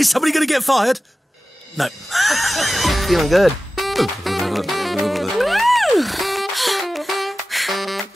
Is somebody going to get fired? No. Feeling good.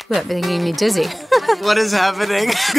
What, making me dizzy? what is happening? It's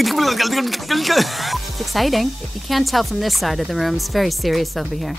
exciting. You can't tell from this side of the room. It's very serious over here.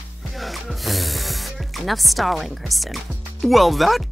Enough stalling, Kristen. Well, that.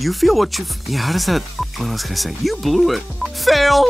You feel what you. F- yeah, how does that. What else can I say? You blew it. Fail!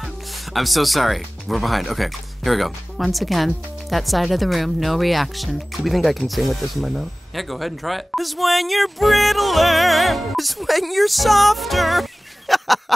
I'm so sorry. We're behind. Okay, here we go. Once again, that side of the room, no reaction. Do we think I can sing with this in my mouth? Yeah, go ahead and try it. Cause when you're brittler. Is when you're softer.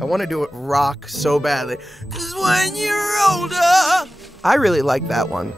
I want to do it rock so badly. Is when you're older. I really like that one.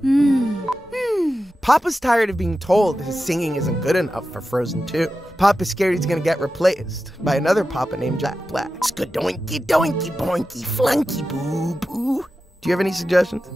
Hmm. Hmm. Papa's tired of being told his singing isn't good enough for Frozen 2. Papa's scared he's gonna get replaced by another Papa named Jack Black. Skadoinky doinky boinky flunky boo boo. Do you have any suggestions?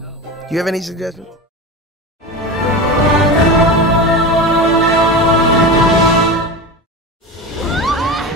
Do you have any suggestions?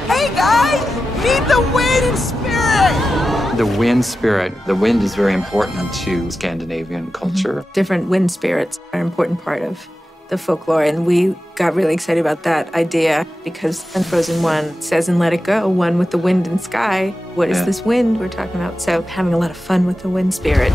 Hey guys, meet the wind spirit. The wind spirit. The wind is very important to Scandinavian culture. Mm-hmm. different wind spirits are an important part of the folklore, and we got really excited about that idea because in Frozen 1 says in Let It Go, one with the wind and sky. What is Yeah. this wind we're talking about? So having a lot of fun with the wind spirit.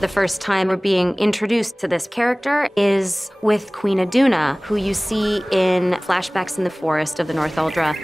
The first time we're being introduced to this character is with Queen Iduna, who you see in flashbacks in the forest of the Northuldra.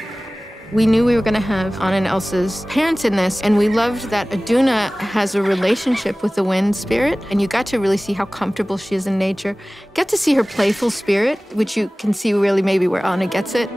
We knew we were going to have Anna and Elsa's parents in this, and we loved that Iduna has a relationship with the wind spirit, and you got to really see how comfortable she is in nature. Get to see her playful spirit, which you can see really maybe where Anna gets it.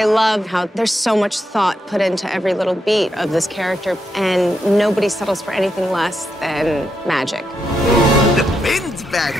I love how there's so much thought put into every little beat of this character, and nobody settles for anything less than magic. The wind's back.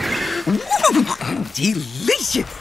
Delicious.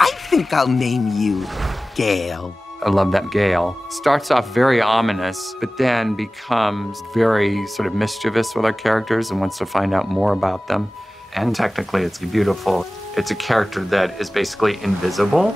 I think I'll name you Gale. I love that Gale. Starts off very ominous, but then becomes very sort of mischievous with our characters and wants to find out more about them. And technically, it's beautiful. It's a character that is basically invisible,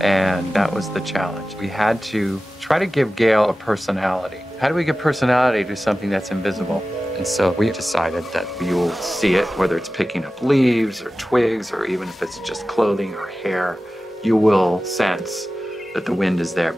and that was the challenge. We had to try to give Gale a personality. How do we give personality to something that's invisible? And so we decided that you will see it, whether it's picking up leaves or twigs, or even if it's just clothing or hair, you will sense that the wind is there.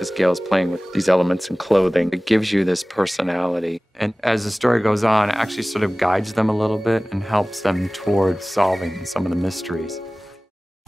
As Gale's playing with these elements and clothing, it gives you this personality. And as the story goes on, it actually sort of guides them a little bit and helps them towards solving some of the mysteries.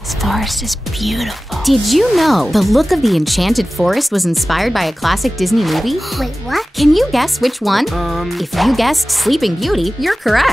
This forest is beautiful. Did you know the look of the Enchanted Forest was inspired by a classic Disney movie? Wait, what? Can you guess which one? Um. If you guessed Sleeping Beauty, you're correct.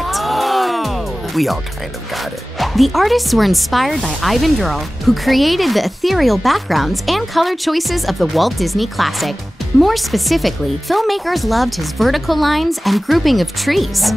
We all kind of got it. The artists were inspired by Eyvind Earle, who created the ethereal backgrounds and color choices of the Walt Disney classic. More specifically, filmmakers loved his vertical lines and grouping of trees.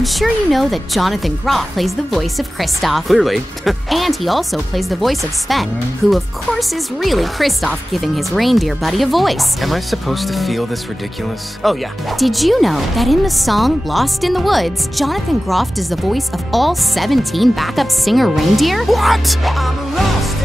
I'm sure you know that Jonathan Groff plays the voice of Kristoff. Clearly. And he also plays the voice of Sven, who of course is really Kristoff giving his reindeer buddy a voice. Am I supposed to feel this ridiculous? Oh, yeah. Did you know that in the song Lost in the Woods, Jonathan Groff is the voice of all 17 backup singer reindeer? What? I'm lost.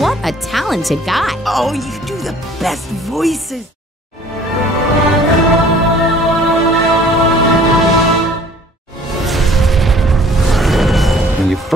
What a talented guy! Oh, you do the best voices.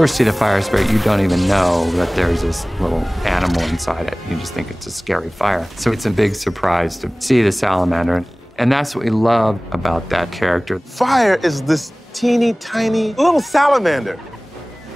First see the fire spirit, you don't even know that there's this little animal inside it. You just think it's a scary fire. So it's a big surprise to see the salamander. And that's what we love about that character. Fire is this teeny tiny little salamander.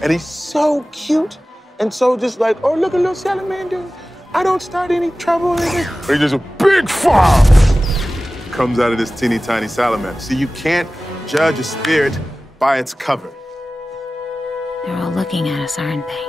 And he's so cute and so just like, oh, look, a little salamander. I don't start any trouble. And there's a big fire comes out of this teeny tiny salamander. See, you can't judge a spirit by its cover. They're all looking at us, aren't they?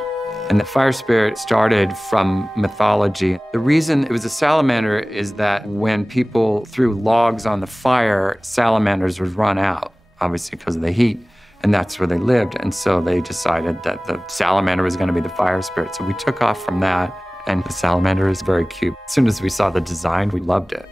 And the fire spirit started from mythology. The reason it was a salamander is that when people threw logs on the fire, salamanders would run out, obviously because of the heat. And that's where they lived. And so they decided that the salamander was going to be the fire spirit. So we took off from that. And the salamander is very cute. As soon as we saw the design, we loved it.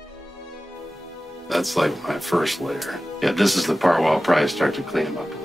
That's like my first layer. Yeah, this is the part where I'll probably start to clean them up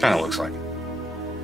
Kind of looks like it.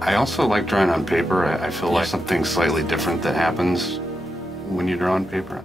I also like drawing on paper. I, I feel like something slightly different that happens when you draw on paper.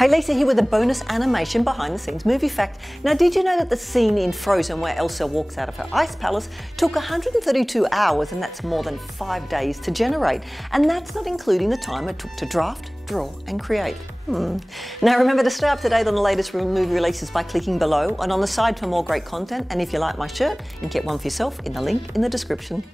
Hey, Lisa here with a bonus animation behind the scenes movie fact. Now, did you know that the scene in Frozen where Elsa walks out of her ice palace took 132 hours and that's more than five days to generate? And that's not including the time it took to draft, draw, and create. Hmm. Now, remember to stay up to date on the latest movie releases by clicking below and on the side for more great content. And if you like my shirt, you can get one for yourself in the link in the description.